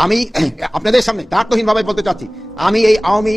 আমি আপনাদের সামনে দার্থহীনভাবে বলতে চাচ্ছি। আমি এই আওয়ামী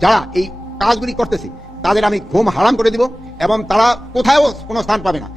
যারা এই কাজগুলি করতেছে তাদের আমি ঘুম হারাম করে দিব এবং তারা কোথাও কোনো স্থান পাবে না।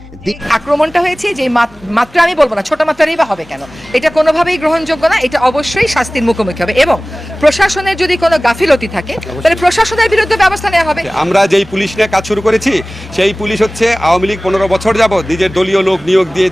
আক্রমণটা হয়েছে যে মাত- মাত্রা আমি বলব না ছোট মাত্রারই বা হবে কেন? এটা কোনোভাবেই গ্রহণযোগ্য না এটা অবশ্যই শাস্তির মুখোমুখি হবে এবং প্রশাসনের যদি কোনো গাফিলতি থাকে তাহলে প্রশাসনের বিরুদ্ধে ব্যবস্থা নেওয়া হবে। আমরা যেই পুলিশ নিয়ে কাজ শুরু করেছি সেই পুলিশ হচ্ছে আওয়ামী লীগ পনেরো বছর যাবৎ নিজের দলীয় লোক নিয়োগ দিয়ে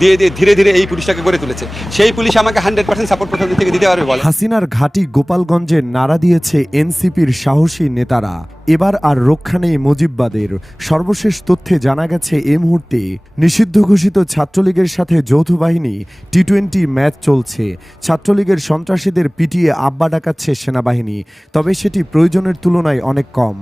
দিয়ে দিয়ে ধীরে ধীরে এই পুলিশটাকে গড়ে তুলেছে। সেই পুলিশ আমাকে হান্ড্রেড পার্সেন্ট সাপোর্ট প্রথম থেকে দিতে পারবে বলে। হাসিনার ঘাঁটি গোপালগঞ্জে নাড়া দিয়েছে এনসিপির সাহসী নেতারা। এবার আর রক্ষা নেই মুজিববাদের। সর্বশেষ তথ্যে জানা গেছে এই মুহূর্তে নিষিদ্ধ ঘোষিত ছাত্রলীগের সাথে যৌথ বাহিনী টি টোয়েন্টি ম্যাচ চলছে। ছাত্রলীগের সন্ত্রাসীদের পিটিয়ে আব্বা ডাকাচ্ছে সেনাবাহিনী, তবে সেটি প্রয়োজনের তুলনায় অনেক কম।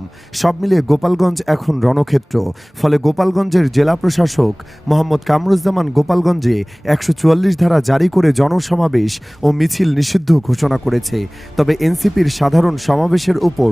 সব মিলিয়ে গোপালগঞ্জ এখন রণক্ষেত্র। ফলে গোপালগঞ্জের জেলা প্রশাসক মোহাম্মদ কামরুজ্জামান গোপালগঞ্জে একশো চুয়াল্লিশ ধারা জারি করে জনসমাবেশ ও মিছিল নিষিদ্ধ ঘোষণা করেছে। তবে এনসিপির সাধারণ সমাবেশের উপর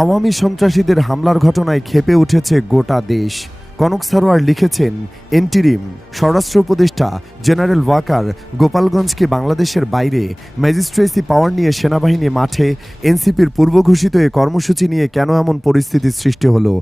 আওয়ামী সন্ত্রাসীদের হামলার ঘটনায় ক্ষেপে উঠেছে গোটা দেশ। কনক সারোয়ার লিখেছেন, এন্টিরিম, স্বরাষ্ট্র উপদেষ্টা, জেনারেল ওয়াকার, গোপালগঞ্জকে বাংলাদেশের বাইরে, ম্যাজিস্ট্রেসি পাওয়ার নিয়ে সেনাবাহিনী মাঠে, এনসিপির পূর্ব ঘোষিত এ কর্মসূচি নিয়ে কেন এমন পরিস্থিতির সৃষ্টি হলো?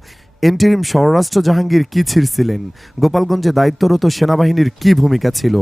এন্টিরিম স্বরাষ্ট্র জাহাঙ্গীর কি ছিঁড়ছিলেন? গোপালগঞ্জে দায়িত্বরত সেনাবাহিনীর কি ভূমিকা ছিল?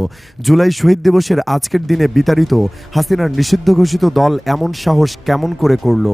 জুলাই শহীদ দিবসের আজকের দিনে বিতাড়িত হাসিনার নিষিদ্ধ ঘোষিত দল এমন সাহস কেমন করে করল?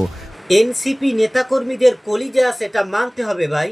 এনসিপি নেতাকর্মীদের কলিজা সেটা মানতে হবে ভাই,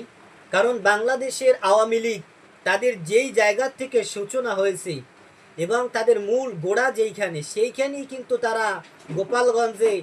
কারণ বাংলাদেশের আওয়ামী লীগ তাদের যেই জায়গা থেকে সূচনা হয়েছে এবং তাদের মূল গোড়া যেইখানে, সেইখানেই কিন্তু তারা গোপালগঞ্জে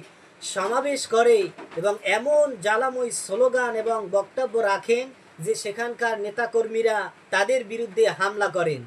সমাবেশ করে এবং এমন জ্বালাময় স্লোগান এবং বক্তব্য রাখেন যে সেখানকার নেতাকর্মীরা তাদের বিরুদ্ধে হামলা করেন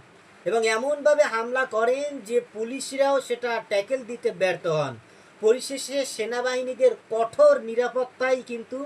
এবং এমনভাবে হামলা করেন যে পুলিশরাও সেটা ট্যাকেল দিতে ব্যর্থ হন। পরিশেষে সেনাবাহিনীদের কঠোর নিরাপত্তাই কিন্তু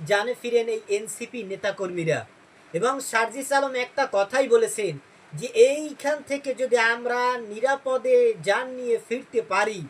জানে ফিরেন এই এনসিপি নেতাকর্মীরা। এবং সার্জিস আলম একটা কথাই বলেছেন যে, এইখান থেকে যদি আমরা নিরাপদে যান নিয়ে ফিরতে পারি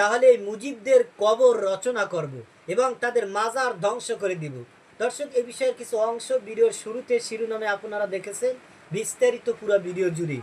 তাহলে এই মুজিবদের কবর রচনা করব এবং তাদের মাজার ধ্বংস করে দিব। দর্শক, এ বিষয়ের কিছু অংশ ভিডিওর শুরুতে শিরোনামে আপনারা দেখেছেন। বিস্তারিত পুরো ভিডিও জুড়ে।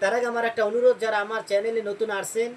তার আগে আমার একটা অনুরোধ, যারা আমার চ্যানেলে নতুন আসছেন,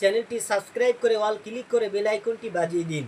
চ্যানেলটি সাবস্ক্রাইব করে অল ক্লিক করে বেল আইকনটি বাজিয়ে দিন।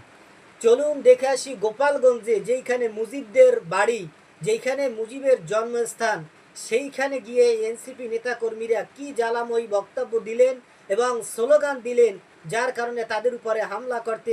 চলুন দেখে আসি গোপালগঞ্জে, যেইখানে মুজিবদের বাড়ি, যেইখানে মুজিবের জন্মস্থান, সেইখানে গিয়ে এনসিপি নেতাকর্মীরা কি জ্বালাময়ী বক্তব্য দিলেন এবং স্লোগান দিলেন, যার কারণে তাদের উপরে হামলা করতে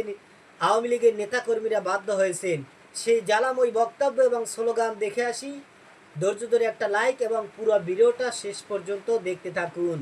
আওয়ামী লীগের নেতাকর্মীরা বাধ্য হয়েছেন। সেই জ্বালাময়ী বক্তব্য এবং স্লোগান দেখে আসি। ধৈর্য ধরে একটা লাইক এবং পুরো ভিডিওটা শেষ পর্যন্ত দেখতে থাকুন।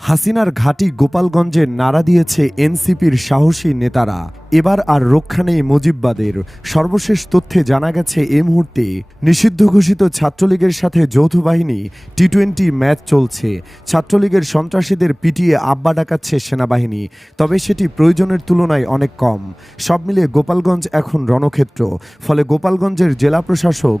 হাসিনার ঘাঁটি গোপালগঞ্জে নাড়া দিয়েছে এনসিপির সাহসী নেতারা। এবার আর রক্ষা নেই মুজিববাদের। সর্বশেষ তথ্যে জানা গেছে এ মুহূর্তে নিষিদ্ধ ঘোষিত ছাত্রলীগের সাথে যৌথ বাহিনী টি টোয়েন্টি ম্যাচ চলছে। ছাত্রলীগের সন্ত্রাসীদের পিটিয়ে আব্বা ডাকাচ্ছে সেনাবাহিনী। তবে সেটি প্রয়োজনের তুলনায় অনেক কম। সব মিলিয়ে গোপালগঞ্জ এখন রণক্ষেত্র। ফলে গোপালগঞ্জের জেলা প্রশাসক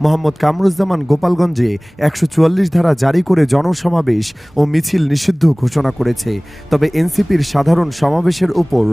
মোহাম্মদ কামরুজ্জামান গোপালগঞ্জে একশো চুয়াল্লিশ ধারা জারি করে জনসমাবেশ ও মিছিল নিষিদ্ধ ঘোষণা করেছে। তবে এনসিপির সাধারণ সমাবেশের উপর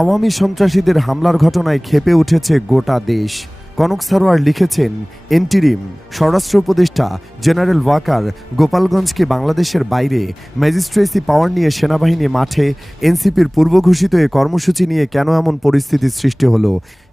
আওয়ামী সন্ত্রাসীদের হামলার ঘটনায় ক্ষেপে উঠেছে গোটা দেশ। কনক সারোয়ার লিখেছেন, এন্টিরিম, স্বরাষ্ট্র উপদেষ্টা জেনারেল ওয়াকার গোপালগঞ্জকে বাংলাদেশের বাইরে ম্যাজিস্ট্রেসি পাওয়ার নিয়ে সেনাবাহিনী মাঠে, এনসিপির পূর্ব ঘোষিত এ কর্মসূচি নিয়ে কেন এমন পরিস্থিতির সৃষ্টি হলো?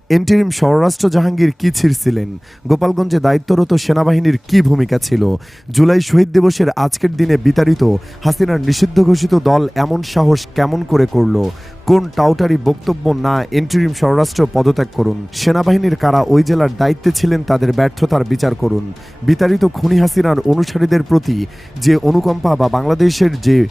এন্টিরিম স্বরাষ্ট্র জাহাঙ্গীর কি ছিঁড়ছিলেন? গোপালগঞ্জে দায়িত্বরত সেনাবাহিনীর কি ভূমিকা ছিল? জুলাই শহীদ দিবসের আজকের দিনে বিতাড়িত হাসিনার নিষিদ্ধ ঘোষিত দল এমন সাহস কেমন করে করল? কোন টাউটারি বক্তব্য না এন্ট্রিম স্বরাষ্ট্র পদত্যাগ করুন? সেনাবাহিনীর কারা ওই জেলার দায়িত্বে ছিলেন তাদের ব্যর্থতার বিচার করুন। বিতাড়িত খুনি হাসিনার অনুসারীদের প্রতি যে অনুকম্পা বা বাংলাদেশের যে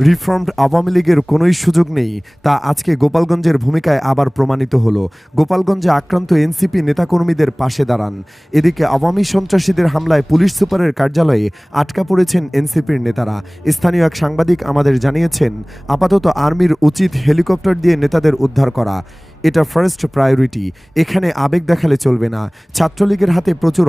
রিফর্মড আওয়ামী লীগের কোনোই সুযোগ নেই, তা আজকে গোপালগঞ্জের ভূমিকায় আবার প্রমাণিত হলো। গোপালগঞ্জে আক্রান্ত এনসিপি নেতাকর্মীদের পাশে দাঁড়ান। এদিকে আওয়ামী সন্ত্রাসীদের হামলায় পুলিশ সুপারের কার্যালয়ে আটকা পড়েছেন এনসিপির নেতারা। স্থানীয় এক সাংবাদিক আমাদের জানিয়েছেন, আপাতত আর্মির উচিত হেলিকপ্টার দিয়ে নেতাদের উদ্ধার করা। এটা ফার্স্ট প্রায়োরিটি। এখানে আবেগ দেখালে চলবে না। ছাত্রলীগের হাতে প্রচুর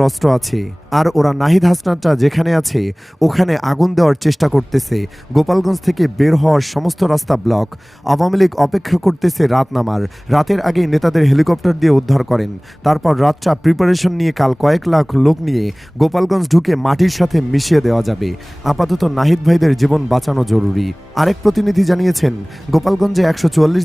অস্ত্র আছে। আর ওরা নাহিদ হাসনাতরা যেখানে আছে, ওখানে আগুন দেওয়ার চেষ্টা করতেছে। গোপালগঞ্জ থেকে বের হওয়ার সমস্ত রাস্তা ব্লক। আওয়ামী লীগ অপেক্ষা করতেছে রাত নামার। রাতের আগে নেতাদের হেলিকপ্টার দিয়ে উদ্ধার করেন। তারপর রাতটা প্রিপারেশন নিয়ে কাল কয়েক লাখ লোক নিয়ে গোপালগঞ্জ ঢুকে মাটির সাথে মিশিয়ে দেওয়া যাবে। আপাতত নাহিদ ভাইদের জীবন বাঁচানো জরুরি। আরেক প্রতিনিধি জানিয়েছেন, গোপালগঞ্জে একশো চুয়াল্লিশ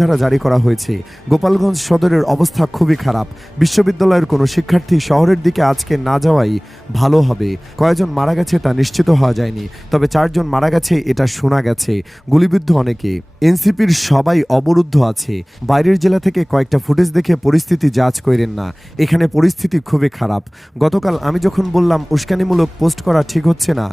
ধারা জারি করা হয়েছে। গোপালগঞ্জ সদরের অবস্থা খুবই খারাপ। বিশ্ববিদ্যালয়ের কোনো শিক্ষার্থী শহরের দিকে আজকে না যাওয়াই ভালো হবে। কয়েকজন মারা গেছে তা নিশ্চিত হওয়া যায়নি, তবে চারজন মারা গেছে এটা শোনা গেছে। গুলিবিদ্ধ অনেকে। এনসিপির সবাই অবরুদ্ধ আছে। বাইরের জেলা থেকে কয়েকটা ফুটেজ দেখে পরিস্থিতি যাচ করেন না। এখানে পরিস্থিতি খুবই খারাপ। গতকাল আমি যখন বললাম, উস্কানিমূলক পোস্ট করা ঠিক হচ্ছে না,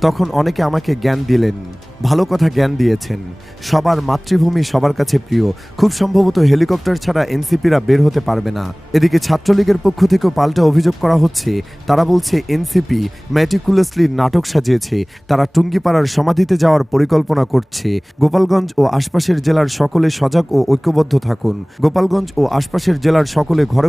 তখন অনেকে আমাকে জ্ঞান দিলেন। ভালো কথা জ্ঞান দিয়েছেন। সবার মাতৃভূমি সবার কাছে প্রিয়। খুব সম্ভবত হেলিকপ্টার ছাড়া এনসিপিরা বের হতে পারবে না। এদিকে ছাত্রলীগের পক্ষ থেকেও পাল্টা অভিযোগ করা হচ্ছে, তারা বলছে এনসিপি ম্যাটিকুলাসলি নাটক সাজিয়েছে, তারা টুঙ্গিপাড়ার সমাধিতে যাওয়ার পরিকল্পনা করছে। গোপালগঞ্জ ও আশপাশের জেলার সকলে সজাগ ও ঐক্যবদ্ধ থাকুন। গোপালগঞ্জ ও আশপাশের জেলার সকলে ঘরে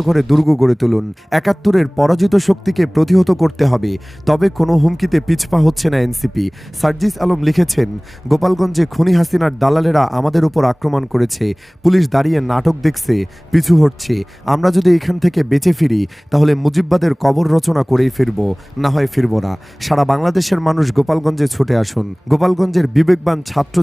ঘরে দুর্গ গড়ে তুলুন। একাত্তরের পরাজিত শক্তিকে প্রতিহত করতে হবে। তবে কোনো হুমকিতে পিছপা হচ্ছে না এনসিপি। সার্জিস আলম লিখেছেন গোপালগঞ্জে খনি হাসিনার দালালেরা আমাদের উপর আক্রমণ করেছে। পুলিশ দাঁড়িয়ে নাটক দেখছে, পিছু হটছে। আমরা যদি এখান থেকে বেঁচে ফিরি, তাহলে মুজিববাদের কবর রচনা করেই ফিরবো, না হয় ফিরবো না। সারা বাংলাদেশের মানুষ গোপালগঞ্জে ছুটে আসুন। গোপালগঞ্জের বিবেকবান ছাত্র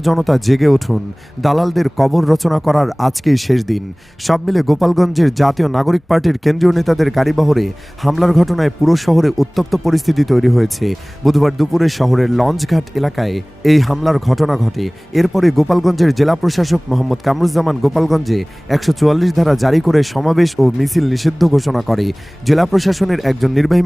জনতা জেগে উঠুন। দালালদের কবর রচনা করার আজকেই শেষ দিন। সব মিলে গোপালগঞ্জের জাতীয় নাগরিক পার্টির কেন্দ্রীয় নেতাদের গাড়িবহরে হামলার ঘটনায় পুরো শহরে উত্তপ্ত পরিস্থিতি তৈরি হয়েছে। বুধবার দুপুরে শহরের লঞ্চঘাট এলাকায় এই হামলার ঘটনা ঘটে। এরপরে গোপালগঞ্জের জেলা প্রশাসক মোহাম্মদ কামরুজ্জামান গোপালগঞ্জে একশো চুয়াল্লিশ ধারা জারি করে সমাবেশ ও মিছিল নিষিদ্ধ ঘোষণা করে। জেলা প্রশাসনের একজন নির্বাহী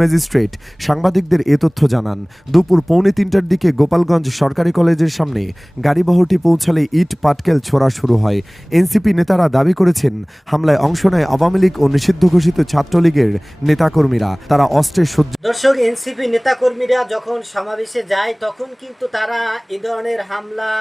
ম্যাজিস্ট্রেট সাংবাদিকদের এ তথ্য জানান। দুপুর পৌনে তিনটার দিকে গোপালগঞ্জ সরকারি কলেজের সামনে গাড়িবহরটি পৌঁছালে ইট, পাটকেল ছোড়া শুরু হয়। এনসিপি নেতারা দাবি করেছেন, হামলায় অংশ নেয় আওয়ামী লীগ ও নিষিদ্ধ ঘোষিত ছাত্রলীগের নেতাকর্মীরা। তারা অস্ত্রের সজ্জ দর্শক, এনসিপি নেতাকর্মীরা যখন সমাবেশে যায়, তখন কিন্তু তারা এ ধরনের হামলা,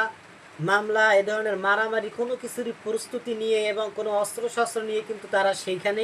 মামলা, এ ধরনের মারামারি কোনো কিছুরই প্রস্তুতি নিয়ে এবং কোনো অস্ত্রশস্ত্র নিয়ে কিন্তু তারা সেইখানে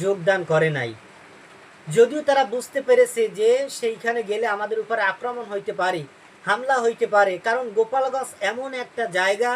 যোগদান করে নাই। যদিও তারা বুঝতে পেরেছে যে সেইখানে গেলে আমাদের উপরে আক্রমণ হইতে পারে, হামলা হইতে পারে, কারণ গোপালগঞ্জ এমন একটা জায়গা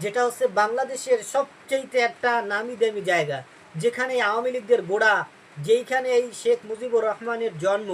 যেটা হচ্ছে বাংলাদেশের সবচেয়ে একটা নামি দামি জায়গা, যেখানে আওয়ামী লীগদের গোড়া, যেইখানে এই শেখ মুজিবুর রহমানের জন্ম।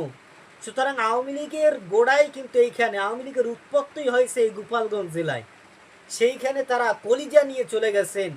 সুতরাং আওয়ামী লীগের গোড়াই কিন্তু এইখানে, আওয়ামী লীগের উৎপত্তি হয়েছে এই গোপালগঞ্জ জেলায়। সেইখানে তারা কলিজা নিয়ে চলে গেছেন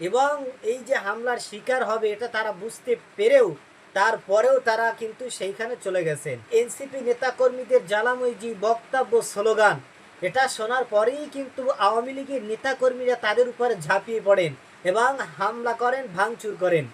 এবং এই যে হামলার শিকার হবে এটা তারা বুঝতে পেরেও তারপরেও তারা কিন্তু সেইখানে চলে গেছেন। এনসিপি নেতাকর্মীদের জ্বালাময় যে বক্তব্য, স্লোগান, এটা শোনার পরেই কিন্তু আওয়ামী লীগের নেতাকর্মীরা তাদের উপরে ঝাঁপিয়ে পড়েন এবং হামলা করেন, ভাঙচুর করেন।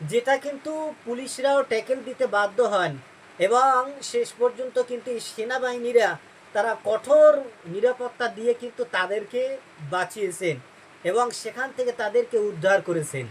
যেটা কিন্তু পুলিশরাও ট্যাকেল দিতে বাধ্য হন। এবং শেষ পর্যন্ত কিন্তু এই সেনাবাহিনীরা তারা কঠোর নিরাপত্তা দিয়ে কিন্তু তাদেরকে বাঁচিয়েছেন এবং সেখান থেকে তাদেরকে উদ্ধার করেছেন।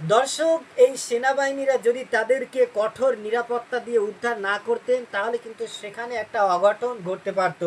দর্শক, এই সেনাবাহিনীরা যদি তাদেরকে কঠোর নিরাপত্তা দিয়ে উদ্ধার না করতেন, তাহলে কিন্তু সেখানে একটা অঘটন ঘটতে পারত।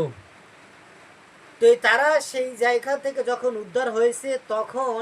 তো তারা সেই জায়গা থেকে যখন উদ্ধার হয়েছে, তখন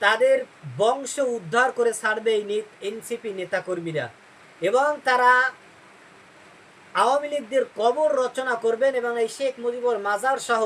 তাদের বংশ উদ্ধার করে ছাড়বে এই এনসিপি নেতাকর্মীরা। এবং তারা আওয়ামী লীগদের কবর রচনা করবেন এবং এই শেখ মুজিবুর মাজার সহ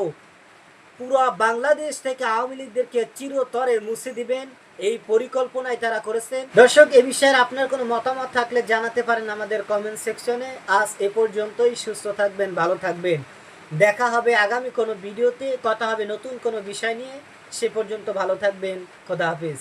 পুরো বাংলাদেশ থেকে আওয়ামী লীগদেরকে চিরতরে মুছে দিবেন। এই পরিকল্পনায় তারা করেছেন। দর্শক, এ বিষয়ে আপনার কোনো মতামত থাকলে জানাতে পারেন আমাদের কমেন্ট সেকশনে আজ এ পর্যন্তই, সুস্থ থাকবেন, ভালো থাকবেন। দেখা হবে আগামী কোনো ভিডিওতে কথা হবে নতুন কোনো বিষয় নিয়ে। সে পর্যন্ত ভালো থাকবেন, খোদা হাফিজ।